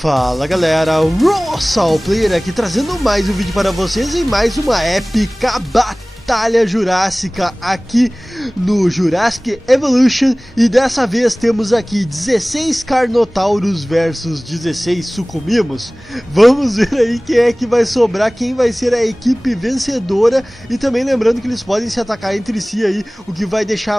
Fala galera, Rossal Player aqui trazendo mais um vídeo para vocês em mais uma épica batalha jurássica aqui no Jurassic Evolution e dessa vez temos aqui 16 Carnotauros versus 16 Sucumimos. Vamos ver aí quem é que vai sobrar, quem vai ser a equipe vencedora e também lembrando que eles podem se atacar entre si aí, o que vai deixar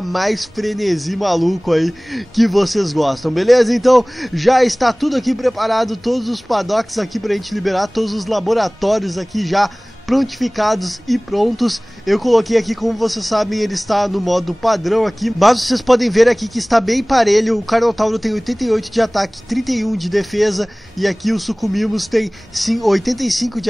mais frenesi maluco aí que vocês gostam, beleza? Então já está tudo aqui preparado, todos os paddocks aqui pra gente liberar, todos os laboratórios aqui já prontificados e prontos. Eu coloquei aqui, como vocês sabem, ele está no modo padrão aqui, mas vocês podem ver aqui que está bem parelho. O Carnotauro tem 88 de ataque, 31 de defesa e aqui o Sucumimos tem sim 85 de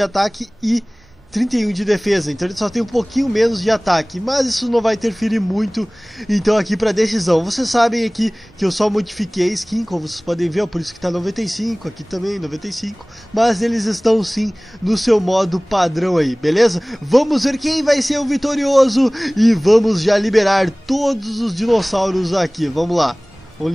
ataque e 31 de defesa, então ele só tem um pouquinho menos de ataque, mas isso não vai interferir muito, então aqui para decisão. Vocês sabem aqui que eu só modifiquei a skin, como vocês podem ver, por isso que está 95, aqui também 95, mas eles estão sim no seu modo padrão aí, beleza? Vamos ver quem vai ser o vitorioso e vamos já liberar todos os dinossauros aqui, vamos lá. Vamos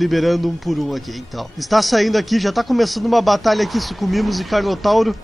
liberando um por um aqui, então. Está saindo aqui, já está começando uma batalha aqui, Sucumimos e Carnotauro.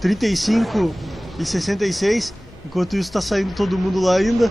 35 e 66. Enquanto isso tá saindo todo mundo lá ainda.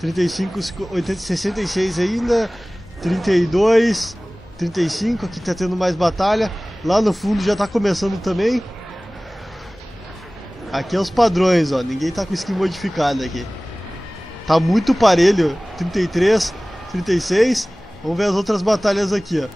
35, 80, 66 ainda. 32, 35. Aqui tá tendo mais batalha. Lá no fundo já tá começando também. Aqui é os padrões, ó. Ninguém tá com skin modificada aqui. Tá muito parelho. 33, 36. Vamos ver as outras batalhas aqui, ó.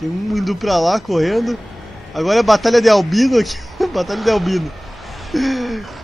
Tem um indo pra lá, correndo. Agora é batalha de albino aqui. batalha de albino.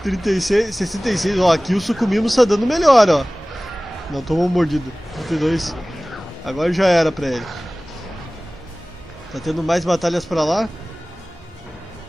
36, 66. Ó, aqui o Sucumimos tá dando melhor, ó. Não tomou mordido. 32. Agora já era pra ele. Tá tendo mais batalhas pra lá.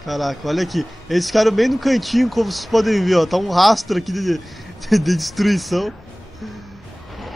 Caraca, olha aqui. Eles ficaram bem no cantinho, como vocês podem ver, ó. Tá um rastro aqui de, de, de destruição.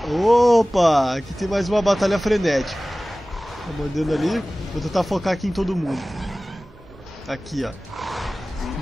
Opa! Aqui tem mais uma batalha frenética. Tá mordendo ali. Vou tentar focar aqui em todo mundo. Aqui, ó.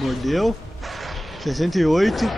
Mordeu. 68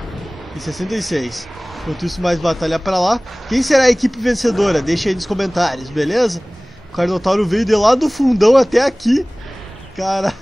e 66. Enquanto isso, mais batalha pra lá. Quem será a equipe vencedora? Deixa aí nos comentários, beleza? O Carnotauro veio de lá do fundão até aqui. Caraca.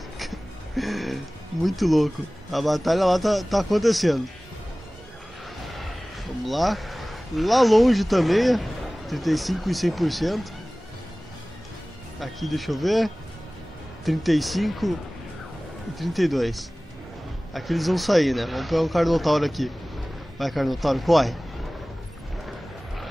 Muito louco. A batalha lá tá, tá acontecendo. Vamos lá. Lá longe também, 35 e 100%. Aqui, deixa eu ver. 35 e 32. Aqui eles vão sair, né? Vamos pegar um Carnotauro aqui. Vai, Carnotauro, corre.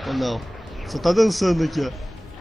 Ou não? Só tá dançando aqui, ó.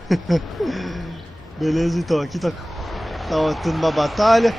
Beleza, então. Aqui tá, tá tendo uma batalha.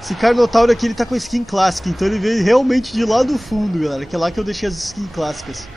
Esse Carnotauro aqui, ele tá com skin clássica. Então ele veio realmente de lá do fundo, galera. Que é lá que eu deixei as skins clássicas.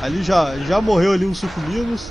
Ali já, já morreu ali um Sucumimos.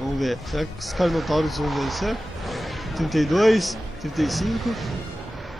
Vamos ver. Será que os Carnotauros vão vencer? 32, 35.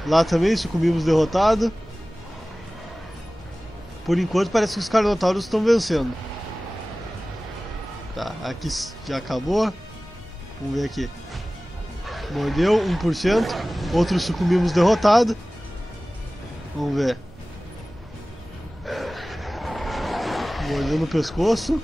Lá também, sucumbimos derrotado. Por enquanto parece que os Carnotauros estão vencendo. Tá, aqui já acabou. Vamos ver aqui. Mordeu 1%. Outros sucumbimos derrotado. Vamos ver. Mordeu no pescoço.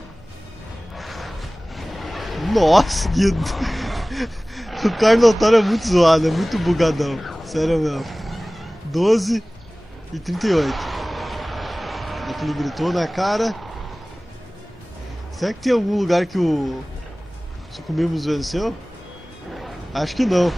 Nossa, que... O Carnotauro é muito zoado, é muito bugadão. Sério mesmo. 12 e 38. Aqui ele gritou na cara. Será que tem algum lugar que o Sucumimos venceu? Acho que não.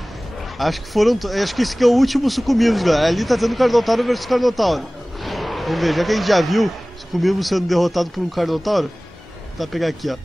Acho que foram. Acho que esse aqui é o último Sucumimos, galera. Ali tá tendo Carnotauro versus Carnotauro. Vamos ver, já que a gente já viu Sucumimos sendo derrotado por um Carnotauro. Vou pegar aqui, ó.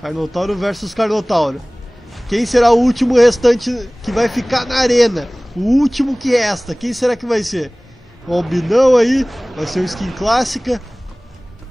Carnotauro versus Carnotauro. Quem será o último restante que vai ficar na arena? O último que resta. Quem será que vai ser? O albinão aí. Vai ser uma skin clássica.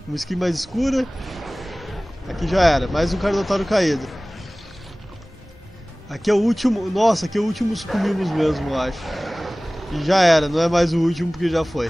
Uma skin mais escura. Aqui já era. Mais um Carnotauro caído. Aqui é o último. Nossa, aqui é o último sucumimos mesmo, eu acho. E já era. Não é mais o último porque já foi.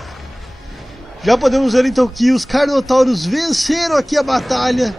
Já podemos ver então que os Carnotauros venceram aqui a batalha.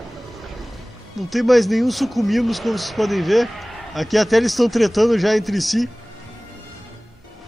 Não tem mais nenhum sucumimos, como vocês podem ver. Aqui até eles estão tretando já entre si.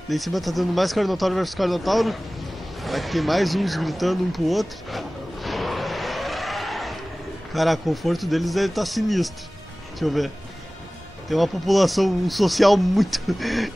Lá em cima tá dando mais Carnotauro versus Carnotauro. Aqui tem mais uns gritando um pro outro. Cara, o conforto deles deve estar tá sinistro. Deixa eu ver. Tem uma população social muito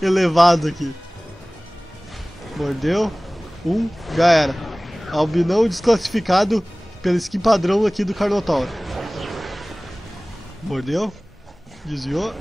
elevada aqui. Mordeu. Um, já era. Albinão desclassificado pela skin padrão aqui do Carnotauro. Mordeu. Desviou.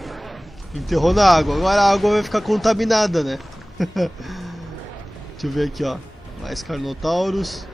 Enterrou na água. Agora a água vai ficar contaminada, né? Deixa eu ver aqui, ó. Mais Carnotauros.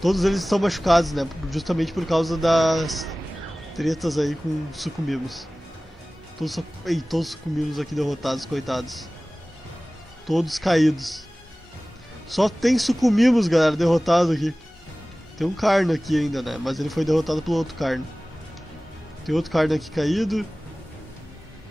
Todos eles estão machucados, né? Justamente por causa das tretas aí com sucumimos. Todos, ei, todos sucumimos aqui derrotados, coitados. Todos caídos. Só tem sucumimos, galera, derrotado aqui. Tem um Carno aqui ainda, né? Mas ele foi derrotado pelo outro Carno. Tem outro Carno aqui caído.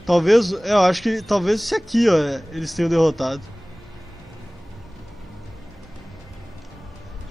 Talvez, é, eu acho que talvez esse aqui, ó, eles tenham derrotado.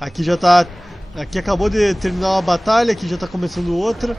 Aqui já tá Aqui acabou de terminar uma batalha, aqui já tá começando outra.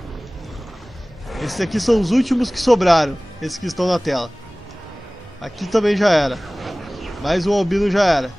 Esses aqui são os últimos que sobraram, esses que estão na tela. Aqui também já era. Mais um albino já era.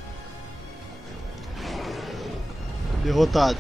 Derrotado.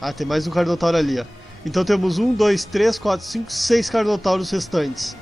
Ah, tem mais um Carnotauro ali, ó. Então temos um, dois, três, quatro, cinco, seis Carnotauros restantes.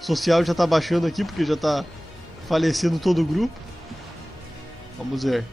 Social já tá baixando aqui porque já tá falecendo todo o grupo. Vamos ver.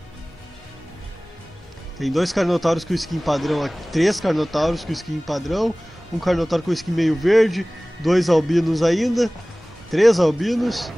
Tem dois Carnotauros com skin padrão aqui, três Carnotauros com skin padrão, um Carnotauro com skin meio verde, dois albinos ainda, três albinos.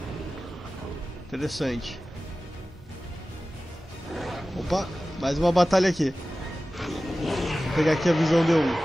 Interessante. Opa, mais uma batalha aqui. Vou pegar aqui a visão de um.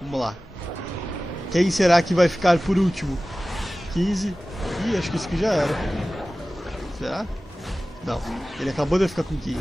Vamos lá. Quem será que vai ficar por último? 15. Ih, acho que isso aqui já era. Será? Não, ele acabou de ficar com 15.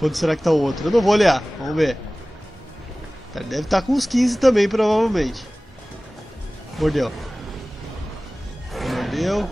Quanto será que tá o outro? Eu não vou olhar, vamos ver. Ele deve estar tá com uns 15 também, provavelmente. Mordeu. Mordeu.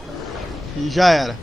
E já era.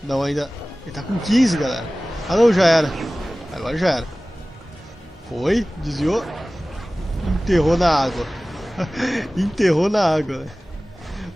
Não, ainda... Ele tá com 15, galera. Ah, não, já era. Agora já era. Foi, desviou. Enterrou na água. Enterrou na água, né?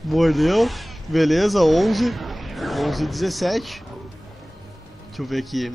Mordeu. Beleza, 11. 11 17. Deixa eu ver aqui.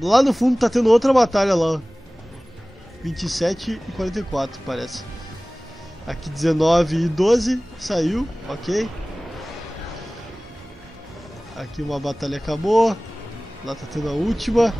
Lá no fundo tá tendo outra batalha lá. 27 e 44, parece. Aqui 19 e 12, saiu, ok. Aqui uma batalha acabou. Lá tá tendo a última.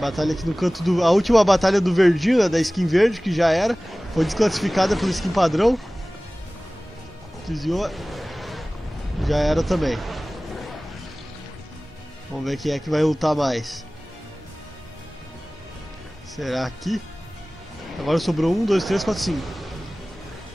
Batalha aqui no canto do. A última batalha do verdinho, né, da skin verde, que já era. Foi desclassificada pela skin padrão. Desviou. Já era também. Vamos ver quem é que vai lutar mais. Será aqui? Agora sobrou 1, 2, 3, 4, 5.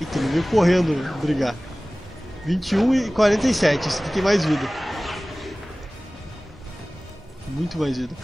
Eita, ele veio correndo brigar. 21 e 47. Esse aqui tem mais vida. Muito mais vida.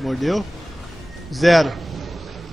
Mordeu. Zero.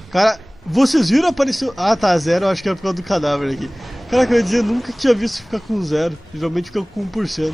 Cara, vocês viram apareceu. Ah tá, zero, acho que era por causa do cadáver aqui. Cara, que eu ia dizer, nunca tinha visto ficar com zero. Geralmente fica com 1%.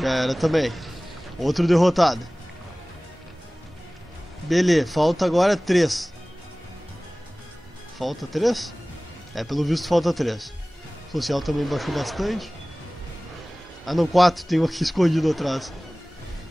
Já era também. Outro derrotado. Beleza, falta agora 3. Falta 3? É, pelo visto falta 3. O social também baixou bastante. Ah não, 4, tem um aqui escondido atrás.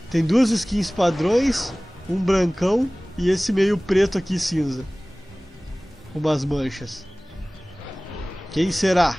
Tem duas skins padrões, um brancão e esse meio preto aqui cinza. Umas manchas. Quem será?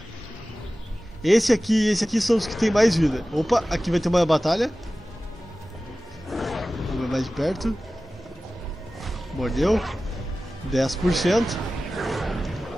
Esse aqui esse aqui são os que tem mais vida. Opa, aqui vai ter uma batalha. Vamos ver mais de perto. Mordeu. 10%.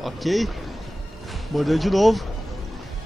Ok. Mordeu de novo.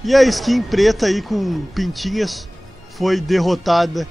E a skin preta aí com pintinhas foi derrotada.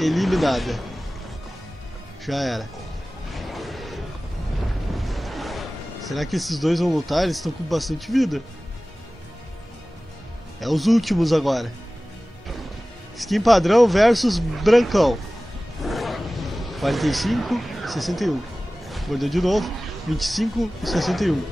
Eliminada. Já era. Será que esses dois vão lutar? Eles estão com bastante vida. É os últimos agora. Skin padrão versus brancão. 45 61. Mordeu de novo. 25 e 61.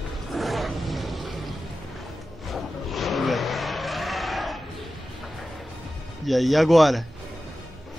Vamos ver. E aí, agora?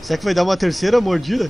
Será que vai dar uma terceira mordida?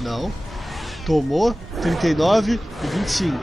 Não. Tomou 39 e 25.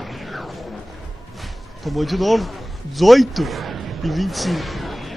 Tomou de novo 18 e 25.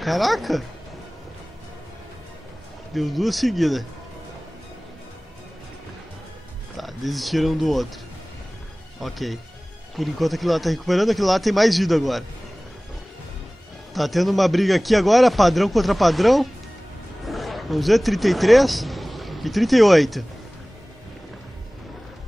Caraca! Deu duas seguidas. Tá, desistiram do outro. Ok. Por enquanto aquilo lá tá recuperando, aquilo lá tem mais vida agora. Tá tendo uma briga aqui agora, padrão contra padrão. Vamos ver, 33 e 38.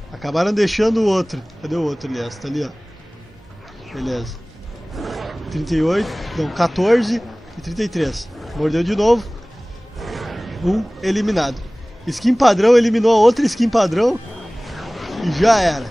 Acabaram deixando o outro. Cadê o outro, aliás? Tá ali, ó. Beleza. 38, não, 14 e 33. Mordeu de novo. Um eliminado. Skin padrão eliminou a outra skin padrão. E já era.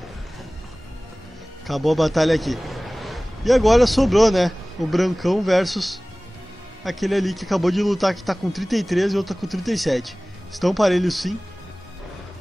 Acabou a batalha aqui. E agora sobrou, né? O Brancão versus aquele ali que acabou de lutar que tá com 33 e outro tá com 37. Estão parelhos sim.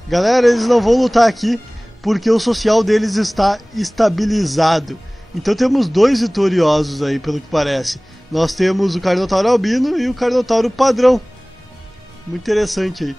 Galera, eles não vão lutar aqui porque o social deles está estabilizado. Então temos dois vitoriosos aí, pelo que parece. Nós temos o Carnotauro Albino e o Carnotauro Padrão. Muito interessante aí.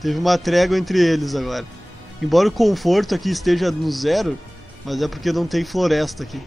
Teve uma trégua entre eles agora. Embora o conforto aqui esteja no zero, mas é porque não tem floresta aqui.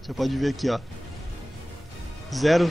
Você pode ver aqui, ó. Zero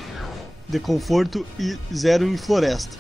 de conforto e zero em floresta.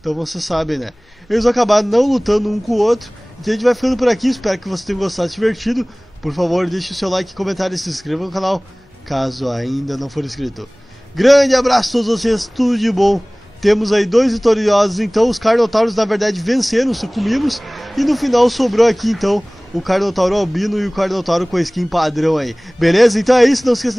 Então você sabe, né? Eles vão acabar não lutando um com o outro. Então a gente vai ficando por aqui. Espero que você tenha gostado e divertido. Por favor, deixe o seu like, comentário e se inscreva no canal, caso ainda não for inscrito. Grande abraço a todos vocês, tudo de bom. Temos aí dois vitoriosos, então os Carnotauros na verdade venceram, sucumbimos. E no final sobrou aqui então o Carnotauro albino e o Carnotauro com a skin padrão aí. Beleza? Então é isso, não esqueça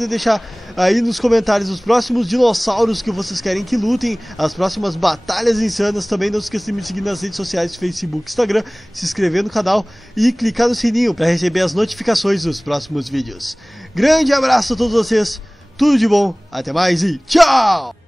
de deixar aí nos comentários os próximos dinossauros que vocês querem que lutem, as próximas batalhas insanas. Também não esqueça de me seguir nas redes sociais, Facebook, Instagram, se inscrever no canal e clicar no sininho para receber as notificações dos próximos vídeos. Grande abraço a todos vocês, tudo de bom, até mais e tchau!